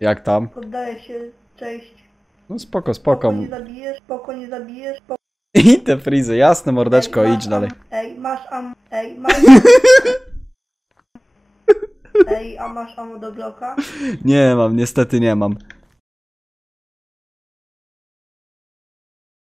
Jak tam? Poddaję się, cześć. No spoko, Spoko spoko. nie zabijesz, spoko nie zabijesz, spoko. I te frizy, jasne mordeczko, Ej, idź masz dalej. am- Ej, masz am... Ej, masz... Ej, a masz ammo do Glocka? Nie mam, niestety nie mam.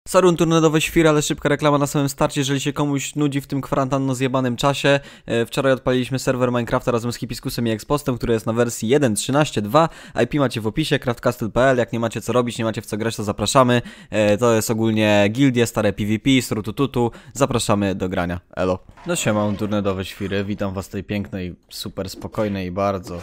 Sarun turnedowe świry, ale szybka reklama na samym starcie, jeżeli się komuś nudzi w tym kwarantanno zjebanym czasie. E, Wczoraj odpaliliśmy serwer Minecrafta razem z Hipiskusem i Expostem, który jest na wersji 1.13.2. IP macie w opisie, craftcastle.pl, jak nie macie co robić, nie macie w co grać, to zapraszamy. E, To jest ogólnie gildie, stare PvP, strutututu. Zapraszamy do grania. Elo. No siema, turnedowe świry, witam was tej pięknej, super spokojnej i bardzo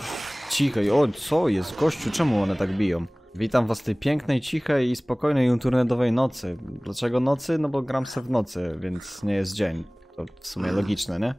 cichej. O, co jest, gościu, czemu one tak biją? Witam was tej pięknej, cichej i spokojnej internedowej nocy. Dlaczego nocy? No bo gram se w nocy, więc nie jest dzień. To w sumie logiczne, nie?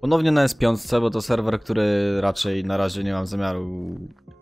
Ponownie na S5, bo to serwer, który raczej na razie nie mam zamiaru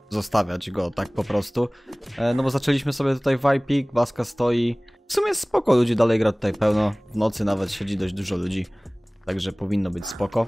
zostawiać go tak po prostu. E, no bo zaczęliśmy sobie tutaj Vipik, Baska stoi. W sumie spoko, ludzi dalej gra tutaj pełno. W nocy nawet siedzi dość dużo ludzi. Także powinno być spoko.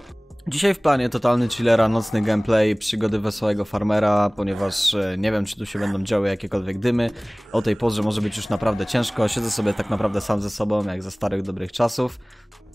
Dzisiaj w planie totalny chillera, nocny gameplay, przygody wesołego farmera, ponieważ e, nie wiem czy tu się będą działy jakiekolwiek dymy. O tej porze może być już naprawdę ciężko, siedzę sobie tak naprawdę sam ze sobą, jak za starych dobrych czasów.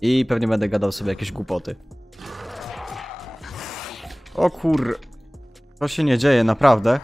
I pewnie będę gadał sobie jakieś głupoty. O kur... To się nie dzieje, naprawdę.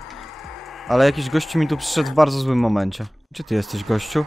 Ale jakiś gościu mi tu przyszedł w bardzo złym momencie. Gdzie ty jesteś, gościu?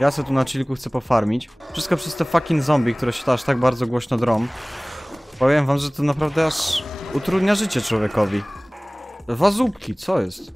Ja se tu na chillku chcę pofarmić. Wszystko przez te fucking zombie, które się aż tak bardzo głośno drą. Powiem wam, że to naprawdę aż utrudnia życie człowiekowi. Wazubki, co jest?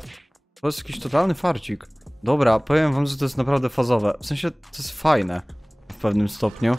To jest jakiś totalny farcik. Dobra, powiem wam, że to jest naprawdę fazowe. W sensie, to jest fajne. W pewnym stopniu.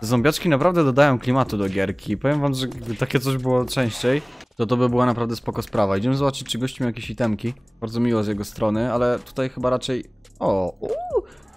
Te Zombiaczki naprawdę dodają klimatu do gierki. Powiem wam, że gdyby takie coś było częściej, to to by była naprawdę spoko sprawa. Idziemy zobaczyć, czy gościu miał jakieś itemki. Bardzo miło z jego strony, ale tutaj chyba raczej... O,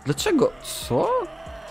dlaczego? Co?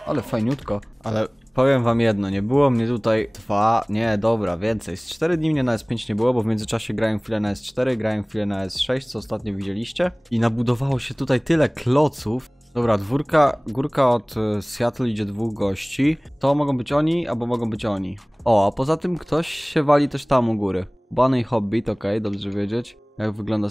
Ale fajniutko. Ale powiem wam jedno, nie było mnie tutaj dwa, nie, dobra, więcej. Z 4 dni mnie na S5 nie było, bo w międzyczasie grałem chwilę na S4, grałem chwilę na S6, co ostatnio widzieliście. I nabudowało się tutaj tyle kloców. Dobra, dwórka, górka od e, Seattle idzie dwóch gości. To mogą być oni, albo mogą być oni. O, a poza tym ktoś się wali też tam u góry. Bunny i Hobbit, okej, dobrze wiedzieć. Jak wygląda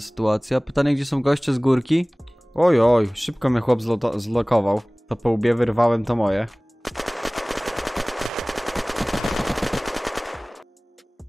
sytuacja. Pytanie, gdzie są goście z górki? Oj, oj, szybko mnie chłop zloto- zlokował. To po łbie wyrwałem to moje.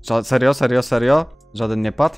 Ża- serio, serio, serio? Żaden nie padł?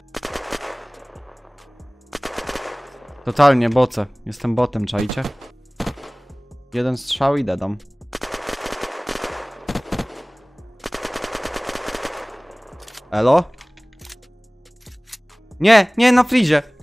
Totalnie boce. Jestem botem, czajcie? Jeden strzał i dedam. Elo? Nie, nie, na frizie!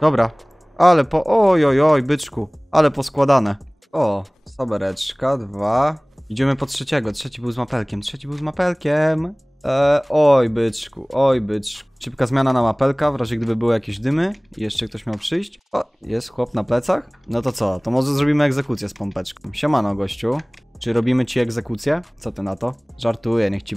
Dobra. Ale po... Oj, oj, oj, byczku. Ale poskładane. O, sobereczka, dwa. Idziemy po trzeciego. Trzeci był z mapelkiem. Trzeci był z mapelkiem. E, oj, byczku, oj, byczku. Szybka zmiana na mapelka, w razie gdyby były jakieś dymy i jeszcze ktoś miał przyjść. O, jest chłop na plecach. No to co? To może zrobimy egzekucję z pompeczką. Siemano, gościu. Czy robimy ci egzekucję? Co ty na to? Żartuję, niech ci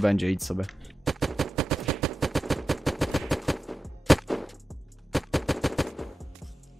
będzie, idź sobie.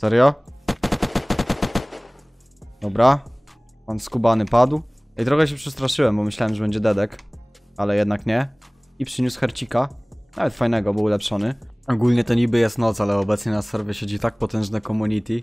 Serio? Dobra. Pan skubany padł. Ej, trochę się przestraszyłem, bo myślałem, że będzie dedek. Ale jednak nie. I przyniósł hercika. Nawet fajnego, był ulepszony. Ogólnie to niby jest noc, ale obecnie na serwie siedzi tak potężne community,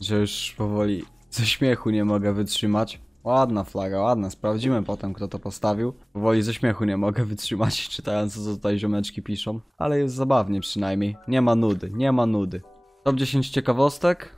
że już powoli ze śmiechu nie mogę wytrzymać. Ładna flaga, ładna. Sprawdzimy potem, kto to postawił. Powoli ze śmiechu nie mogę wytrzymać, czytając, co tutaj ziomeczki piszą. Ale jest zabawnie przynajmniej. Nie ma nudy, nie ma nudy. Top 10 ciekawostek.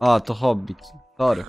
A, to Hobbit. Sorry.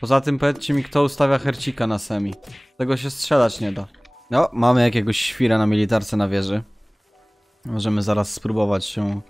Poza tym powiedzcie mi, kto ustawia hercika na semi. Tego się strzelać nie da. No, mamy jakiegoś świra na militarce na wieży. Możemy zaraz spróbować się...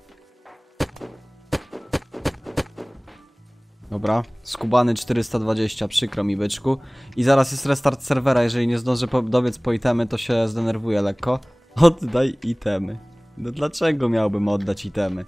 Dobra, skubany 420, przykro mi byczku. I zaraz jest restart serwera, jeżeli nie zdążę po dobiec po itemy, to się zdenerwuję lekko. Oddaj itemy. No dlaczego miałbym oddać itemy?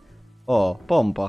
O, pompa.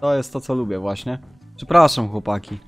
To jest to, co lubię właśnie. Przepraszam, chłopaki.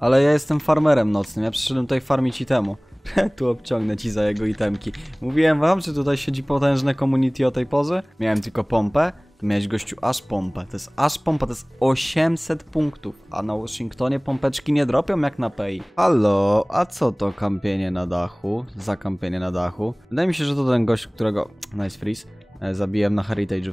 Ale ja jestem farmerem nocnym, ja przyszedłem tutaj farmić itemu. tu obciągnę ci za jego itemki. Mówiłem wam, że tutaj siedzi potężne community o tej porze? Miałem tylko pompę. Tu miałeś gościu aż pompę. To jest aż pompa, to jest 800 punktów. A na Washingtonie pompeczki nie dropią jak na pay. Halo, a co to kampienie na dachu? Za kampienie na dachu. Wydaje mi się, że to ten gość, którego... Nice freeze. e, Zabiłem na Heritage'u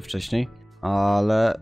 wcześniej. Ale...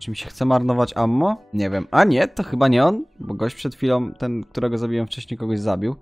Czy mi się chce marnować ammo? Nie wiem. A nie, to chyba nie on, bo gość przed chwilą, ten, którego zabiłem wcześniej, kogoś zabił.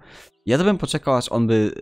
Ja to bym poczekał, aż on by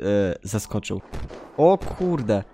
zeskoczył. O kurde.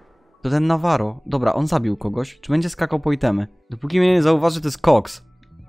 To ten Navarro. Dobra, on zabił kogoś. Czy będzie skakał po itemy? Dopóki mnie nie zauważy, to jest Cox.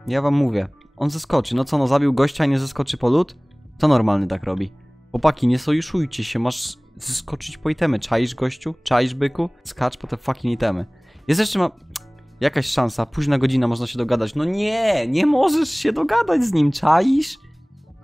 Ja wam mówię. On zeskoczy. No co, no zabił gościa i nie zeskoczy po lód? To normalny tak robi. Chłopaki, nie sojuszujcie się, masz zeskoczyć po itemy. Czaisz gościu? Czaisz byku? Skacz po te fucking itemy. Jest jeszcze ma... Jakaś szansa, późna godzina, można się dogadać. No nie, nie możesz się dogadać z nim, czaisz?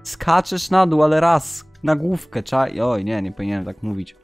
Skaczesz na dół, ale raz, na główkę, czaj... Oj, nie, nie powinienem tak mówić.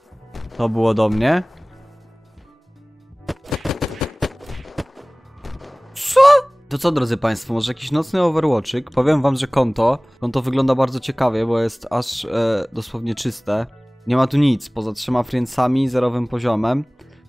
To było do mnie. Co? To co, drodzy Państwo, może jakiś nocny Overwatchik? Powiem Wam, że konto, konto wygląda bardzo ciekawie, bo jest aż e, dosłownie czyste. Nie ma tu nic, poza trzema friendsami, zerowym poziomem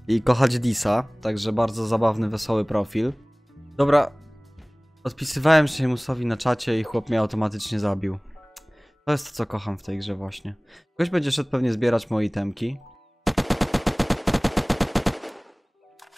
i kochać Disa, także bardzo zabawny, wesoły profil. Dobra, odpisywałem się Musowi na czacie i chłop mnie automatycznie zabił. To jest to, co kocham w tej grze właśnie. Ktoś będzie szedł pewnie zbierać moje itemki.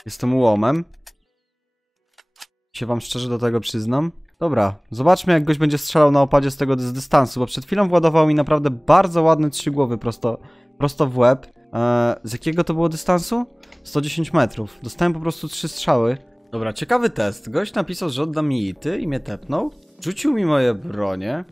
Jestem ułomem. Się wam szczerze do tego przyznam. Dobra, zobaczmy jak gość będzie strzelał na opadzie z tego z dystansu, bo przed chwilą władował mi naprawdę bardzo ładne trzy głowy prosto, prosto w łeb. Eee, z jakiego to było dystansu? 110 metrów. Dostałem po prostu trzy strzały. Dobra, ciekawy test. Gość napisał, że odda mi ity i mnie tepnął. Rzucił mi moje bronie.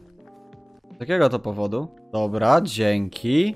Z jakiego to powodu? Dobra, dzięki.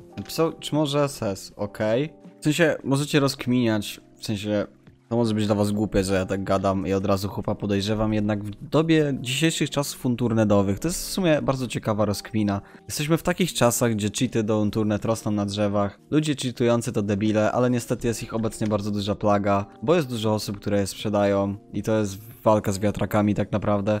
Napisał, czy może SS, okej. W sensie, możecie rozkminiać, w sensie, to może być dla was głupie, że ja tak gadam i od razu chłopa podejrzewam, jednak w dobie dzisiejszych czasów unturnetowych to jest w sumie bardzo ciekawa rozkmina. Jesteśmy w takich czasach, gdzie cheaty do unturnet rosną na drzewach, ludzie cheatujący to debile, ale niestety jest ich obecnie bardzo duża plaga, bo jest dużo osób, które je sprzedają i to jest walka z wiatrakami tak naprawdę.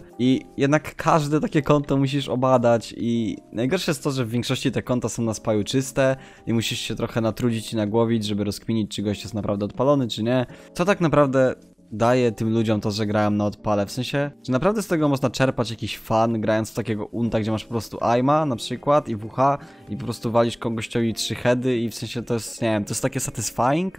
I jednak każde takie konto musisz obadać i najgorsze jest to, że w większości te konta są na spaju czyste i musisz się trochę natrudzić i nagłowić, żeby rozkminić, czy gość jest naprawdę odpalony, czy nie. Co tak naprawdę daje tym ludziom to, że grają na odpale? W sensie, czy naprawdę z tego można czerpać jakiś fan, grając w takiego unta, gdzie masz po prostu aima na przykład i WH i po prostu walisz kogościowi trzy heady i w sensie to jest, nie wiem, to jest takie satisfying,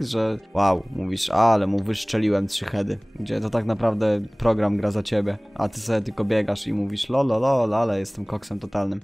że wow, mówisz, ale mu wyszczeliłem trzy heady, gdzie to tak naprawdę program gra za ciebie, a ty sobie tylko biegasz i mówisz lolo, lolo, ale jestem koksem totalnym.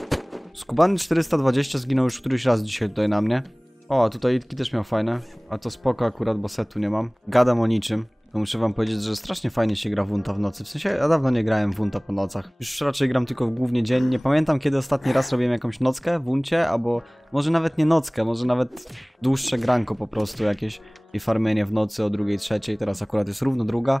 Skubany 420 zginął już któryś raz dzisiaj tutaj na mnie. O, a tutaj itki też miał fajne. A to spoko akurat, bo setu nie mam. Gadam o niczym. To muszę wam powiedzieć, że strasznie fajnie się gra w Unta w nocy. W sensie, ja dawno nie grałem w Unta po nocach. Już raczej gram tylko głównie dzień. Nie pamiętam, kiedy ostatni raz robiłem jakąś nockę w Uncie, albo może nawet nie nockę, może nawet dłuższe granko po prostu jakieś. I farmienie w nocy o drugiej, trzeciej. Teraz akurat jest równo druga.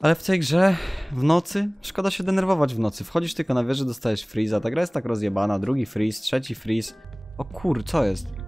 Ale w tej grze w nocy szkoda się denerwować w nocy. Wchodzisz tylko na wieżę, dostajesz freeza. Ta gra jest tak rozjebana. Drugi freeze, trzeci freeze. O kur, co jest?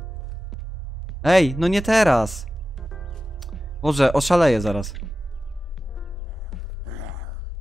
Ej, no nie teraz. Boże, oszaleję zaraz.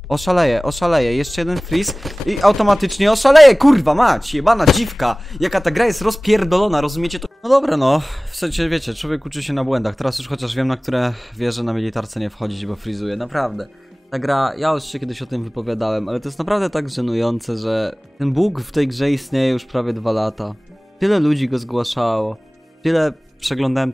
Oszaleję, oszaleję. Jeszcze jeden freeze i automatycznie oszaleję. Kurwa mać, jebana dziwka. Jaka ta gra jest rozpierdolona, rozumiecie to? No dobra, no. W sensie, wiecie, człowiek uczy się na błędach. Teraz już chociaż wiem, na które wieże na militarce nie wchodzić, bo frizuje. Naprawdę. Ta gra, ja już się kiedyś o tym wypowiadałem, ale to jest naprawdę tak żenujące, że ten bóg w tej grze istnieje już prawie dwa lata. Tyle ludzi go zgłaszało. Tyle przeglądałem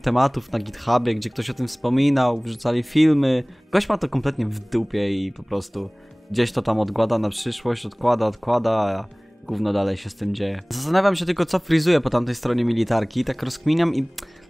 tematów na GitHubie, gdzie ktoś o tym wspominał, wrzucali filmy. Gość ma to kompletnie w dupie i po prostu gdzieś to tam odkłada na przyszłość, odkłada, odkłada, a gówno dalej się z tym dzieje. Zastanawiam się tylko, co frizuje po tamtej stronie militarki, tak rozkminiam i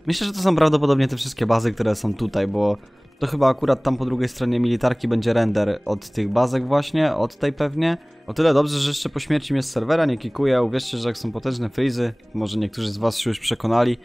myślę, że to są prawdopodobnie te wszystkie bazy, które są tutaj, bo to chyba akurat tam po drugiej stronie militarki będzie render od tych bazek właśnie, od tej pewnie. O tyle dobrze, że jeszcze po śmierci mnie z serwera nie kikuje, uwierzcie, że jak są potężne frizy, może niektórzy z was się już przekonali,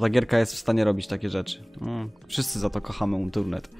ta gierka jest w stanie robić takie rzeczy. Mm, wszyscy za to kochamy Unturnet.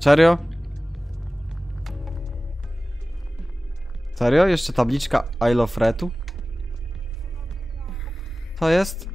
Serio? Serio? Jeszcze tabliczka I love Retu? To jest?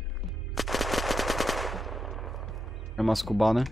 Nie ma skubany.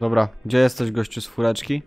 Dobra, gdzie jesteś gościu z fureczki?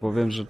Bo wiem, że...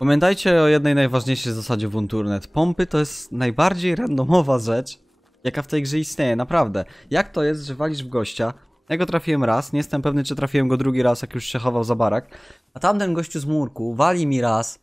Pamiętajcie o jednej najważniejszej zasadzie w Unturnet. Pompy to jest najbardziej randomowa rzecz, jaka w tej grze istnieje, naprawdę. Jak to jest, że walisz w gościa? Ja go trafiłem raz, nie jestem pewny, czy trafiłem go drugi raz, jak już się chował za barak. A tamten gościu z murku wali mi raz.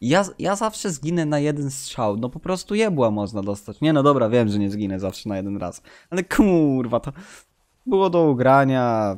Ja, ja zawsze zginę na jeden strzał. No po prostu jebła można dostać. Nie no dobra, wiem, że nie zginę zawsze na jeden raz. Ale kurwa, to było do ugrania.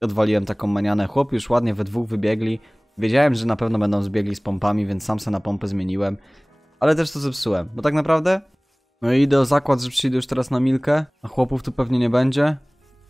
Odwaliłem taką manianę. Chłopi już ładnie we dwóch wybiegli. Wiedziałem, że na pewno będą zbiegli z pompami, więc sam se na pompę zmieniłem. Ale też to zepsułem, bo tak naprawdę... No i idę o zakład, że przyjdę już teraz na milkę, a chłopów tu pewnie nie będzie.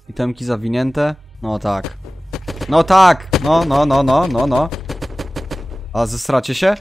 I temki zawinięte. No tak. No tak! No, no, no, no, no, no. A zesracie się?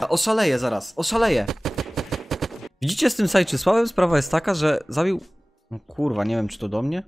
A oszaleję zaraz, oszaleję. Widzicie z tym Sajczysławem? Sprawa jest taka, że zabił... No kurwa, nie wiem czy to do mnie?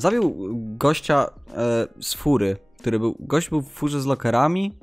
Zabił gościa e, z fury, który był... Gość był w furze z lokerami,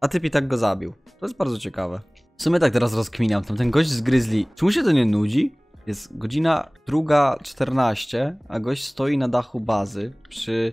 a typ i tak go zabił. To jest bardzo ciekawe. W sumie tak teraz rozkminiam, tam ten gość z Grizzly, czy mu się to nie nudzi? Jest godzina druga 14, a gość stoi na dachu bazy przy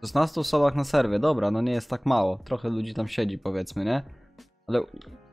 16 osobach na serwie. Dobra, no nie jest tak mało. Trochę ludzi tam siedzi, powiedzmy, nie? Ale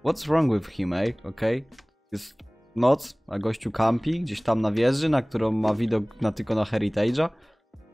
what's wrong with him, eh? Okej? Jest noc, a gościu kampi gdzieś tam na wieży, na którą ma widok na tylko na Heritage'a.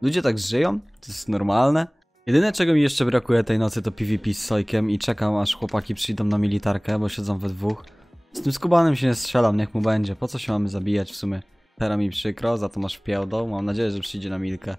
Ludzie tak żyją? To jest normalne? Jedyne czego mi jeszcze brakuje tej nocy to PvP z Sojkiem i czekam aż chłopaki przyjdą na militarkę, bo siedzą we dwóch. Z tym skubanem się nie strzelam, niech mu będzie. Po co się mamy zabijać w sumie? Teraz mi przykro, za to masz wpiełdą. Mam nadzieję, że przyjdzie na milkę.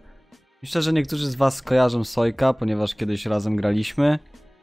Myślę, że niektórzy z was kojarzą Sojka, ponieważ kiedyś razem graliśmy.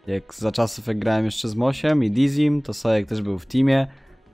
Jak za czasów jak grałem jeszcze z Mosiem i Dizim, to Sojek też był w teamie.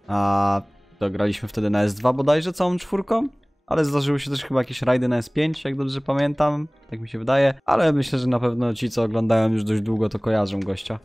A to graliśmy wtedy na S2 bodajże całą czwórką. Ale zdarzyły się też chyba jakieś rajdy na S5, jak dobrze pamiętam. Tak mi się wydaje. Ale myślę, że na pewno ci, co oglądają już dość długo, to kojarzą gościa.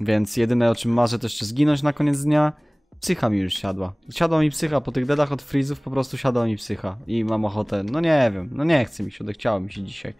Więc jedyne o czym marzę to jeszcze zginąć na koniec dnia. Psycha mi już siadła. Siadła mi psycha, po tych deadach od freezów po prostu siadła mi psycha. I mam ochotę, no nie wiem, no nie chce mi się, odechciało mi się dzisiaj.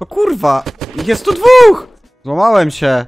O kurwa, jest tu dwóch! Złamałem się.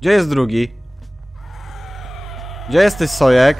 Gdzie jest drugi? Gdzie jesteś, Sojek?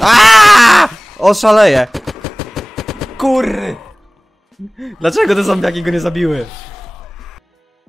Aaaa! Oszaleję! Dlaczego te zombiaki go nie zabiły?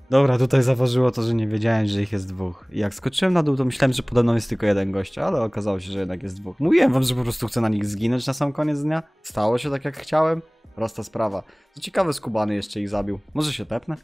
Dobra, tutaj zaważyło to, że nie wiedziałem, że ich jest dwóch. I jak skoczyłem na dół, to myślałem, że pode mną jest tylko jeden gość, ale okazało się, że jednak jest dwóch. Mówiłem wam, że po prostu chcę na nich zginąć na sam koniec dnia. Stało się tak, jak chciałem. Prosta sprawa. Co ciekawe, skubany jeszcze ich zabił. Może się tepnę?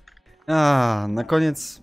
A, na koniec...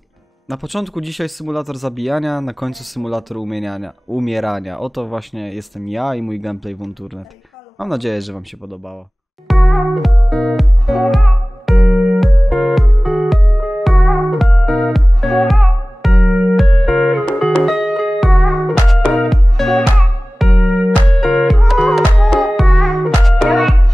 Na początku dzisiaj symulator zabijania, na końcu symulator umieniania, umierania. Oto właśnie jestem ja i mój gameplay w Unturnet. Mam nadzieję, że wam się podobało.